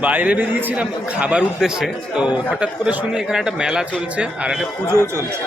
বাইরে বেরিয়েছিলাম খাবার উদ্দেশ্যে, তো হঠাৎ করে শুনি এখানে একটা মেলা চলছে আর একটা পুজোও চলছে।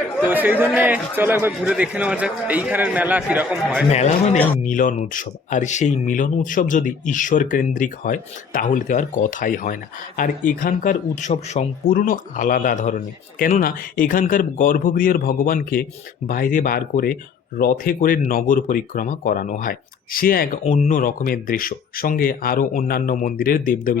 তো সেই জন্যে চলো একবার ঘুরে দেখে নেওয়া যাক এইখানের মেলা কীরকম হয়। মেলা মানেই মিলন উৎসব। আর সেই মিলন উৎসব যদি ঈশ্বর কেন্দ্রিক হয়, তাহলে তো আর কথাই হয় না। আর এখানকার উৎসব সম্পূর্ণ আলাদা ধরনের। কেননা, এখানকার গর্ভগৃহের ভগবানকে বাইরে বার করে রথে করে নগর পরিক্রমা করানো হয়। সে এক অন্য রকমের দৃশ্য। সঙ্গে আরও অন্যান্য মন্দিরের দেবদেবী।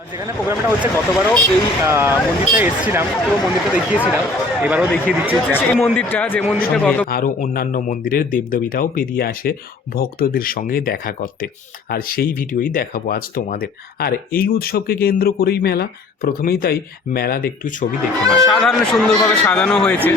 যেখানে প্রোগ্রামটা হচ্ছে গতবারও এই আহ, মন্দিরটা এসেছিলাম পুরো মন্দিরটা দেখিয়েছিলাম এবারও দেখিয়ে দিচ্ছি। সেই মন্দিরটা যে মন্দিরটা গত আরও অন্যান্য মন্দিরের দেবদেবীরাও পেরিয়ে আসে ভক্তদের সঙ্গে দেখা করতে। আর সেই ভিডিওই দেখাবো আজ তোমাদের। আর এই উৎসবকে কেন্দ্র করেই মেলা। প্রথমেই তাই মেলার একটু ছবি দেখে সাধারণ সুন্দরভাবে সাজানো হয়েছে।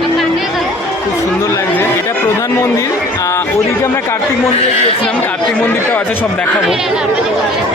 খুব সুন্দর লাগছে। এটা প্রধান মন্দির। আহ, ওদিকে আমরা কার্তিক মন্দিরে গিয়েছিলাম। কার্তিক মন্দিরটাও আছে সব দেখাবো।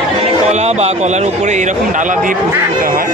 এখানে কলা বা কলার উপরে এরকম ডালা দিয়ে পুজো দিতে হয়।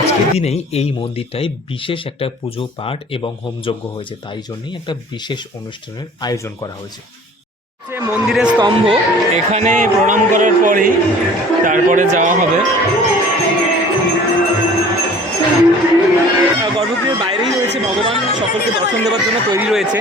আজকের দিনেই এই মন্দিরটায় বিশেষ একটা পুজো পাঠ এবং হোমযজ্ঞ হয়েছে তাই জন্যই একটা বিশেষ অনুষ্ঠানের আয়োজন করা হয়েছে। যে মন্দিরের স্তম্ভ। এখানে প্রণাম করার পরেই তারপরে যাওয়া হবে। গর্ভগৃহের বাইরেই রয়েছে ভগবান সকলকে দর্শন দেওয়ার জন্য তৈরি রয়েছে।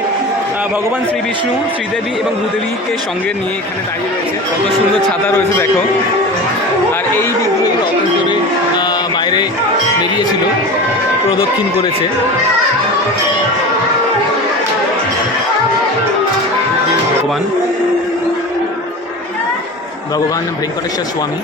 ভগবান শ্রী বিষ্ণু শ্রীদেবী এবং ভূদেবীকে সঙ্গে নিয়ে এখানে দাঁড়িয়ে রয়েছে। কত সুন্দর ছাতা রয়েছে দেখো। আর এই রথ ধরে আহ, বাইরে বেরিয়েছিল প্রদক্ষিণ করেছে। ভগবান। ভগবান ভেঙ্কটেশ্বর স্বামী।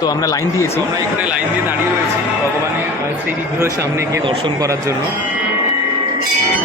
তো আমরা লাইন দিয়েছি। আমরা এখানে লাইন দিয়ে দাঁড়িয়ে রয়েছি। ভগবানের সেই বিগ্রহের সামনে গিয়ে দর্শন করার জন্য।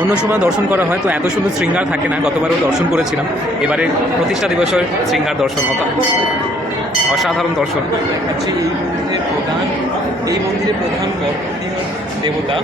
অন্য সময় দর্শন করা হয় তো এত সুন্দর শৃঙ্গার থাকে না গতবারও দর্শন করেছিলাম। এবারে প্রতিষ্ঠা দিবসের শৃঙ্গার দর্শন হতো। অসাধারণ দর্শন। হচ্ছে এই মন্দিরের প্রধান এই মন্দিরের প্রধান দেবতা?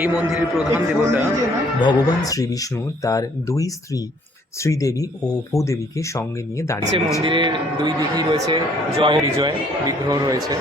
এই মন্দিরের প্রধান দেবতা ভগবান শ্রী বিষ্ণু তার দুই স্ত্রী শ্রীদেবী ও ভূদেবীকে সঙ্গে নিয়ে দাঁড়িয়ে মন্দিরের দুই দিকেই রয়েছে জয় বিজয় বিগ্রহ রয়েছে।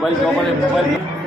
তো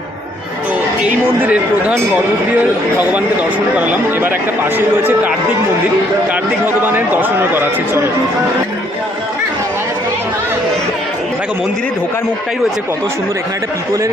এই মন্দিরের প্রধান গর্ভগৃহ ভগবানকে দর্শন করালাম। এবার একটা পাশেই রয়েছে কার্তিক মন্দির। কার্তিক ভগবানের দর্শনও করাচ্ছি, চলো। দেখো, মন্দিরে ঢোকার মুখটাই রয়েছে কত সুন্দর। এখানে একটা পিতলের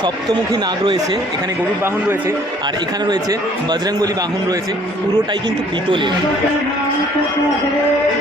সপ্তমুখী নাগ রয়েছে। এখানে গরুর বাহন রয়েছে। আর এখানে রয়েছে বজরঙ্গলি বাহন রয়েছে। পুরোটাই কিন্তু পিতলের।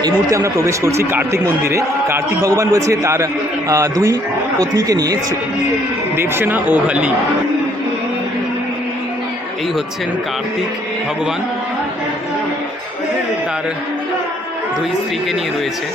এই মুহূর্তে আমরা প্রবেশ করছি কার্তিক মন্দিরে। কার্তিক ভগবান রয়েছে তার দুই পত্নীকে নিয়ে দেবসেনা ও ভাল্লি। এই হচ্ছেন কার্তিক ভগবান। তার দুই স্ত্রীকে নিয়ে রয়েছে।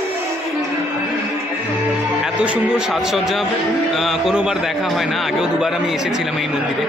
এত সুন্দর সাজসজ্জা কোনোবার দেখা হয় না। আগেও দুবার আমি এসেছিলাম এই মন্দিরে।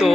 তো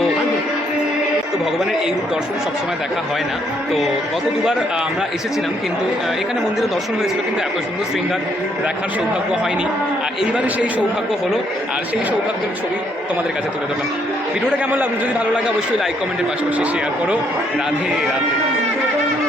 ভগবানের এই রূপ দর্শন সবসময় দেখা হয় না। তো গত দুবার আমরা এসেছিলাম, কিন্তু এখানে মন্দিরে দর্শন হয়েছিল, কিন্তু এত সুন্দর শৃঙ্গার দেখার সৌভাগ্য হয়নি। আর এইবারে সেই সৌভাগ্য হলো, আর সেই সৌভাগ্যের ছবি তোমাদের কাছে তুলে ধরলাম। ভিডিওটা কেমন লাগল? যদি ভালো লাগে, অবশ্যই লাইক কমেন্টের পাশাপাশি শেয়ার করো। রাধে রাধে।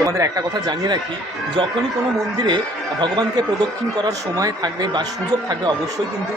তোমাদের একটা কথা জানিয়ে রাখি, যখনই কোনো মন্দিরে ভগবানকে প্রদক্ষিণ করার সময় থাকবে বা সুযোগ থাকবে, অবশ্যই কিন্তু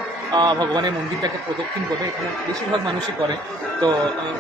ভগবানের মন্দিরটাকে প্রদক্ষিণ করবে। এখানে বেশিরভাগ মানুষই করে। তো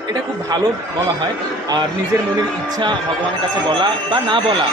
এটা খুব ভালো বলা হয়। আর নিজের মনের ইচ্ছা ভগবানের কাছে বলা বা না বলা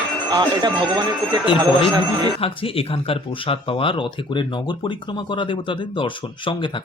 এটা ভগবানের প্রতি একটা ভালোবাসা থাকছে এখানকার প্রসাদ পাওয়া রথে করে নগর পরিক্রমা করা দেবতাদের দর্শন। সঙ্গে থাকুন।